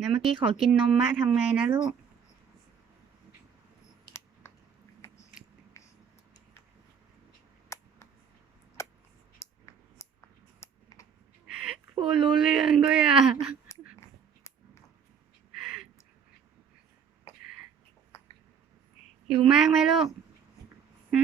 แล้วเมื่อกี้ขอกินนมมะทำไงนะลูก พูดรู้เรื่องด้วยอะ หิวมากไหมลูกหื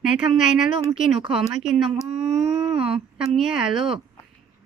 ไหนทำไงนะลูก เมื่อกี้หนูขอมากินนมอ๋อทำเงี้ยลูก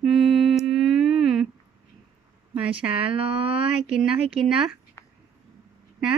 อืม มาช้ารอให้กินนะให้กินนะนะ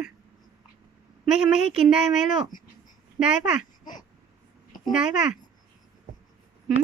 ไม่ไม่ให้กินได้ไหมลูก ได้ปะได้ปะหืม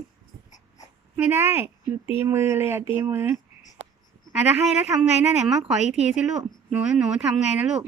ไม่ได้หนูตีมือเลยอะตีมืออาจจะให้แล้วทำไงนะไหนมาขออีกทีสิลูก หนูหนูทำไงนะลูก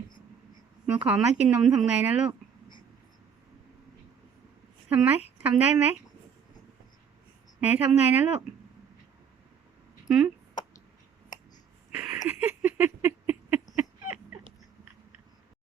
หนูขอมากินนมทำไงนะลูกทำไหมทำได้ไหมไหนทำไงนะลูกหืม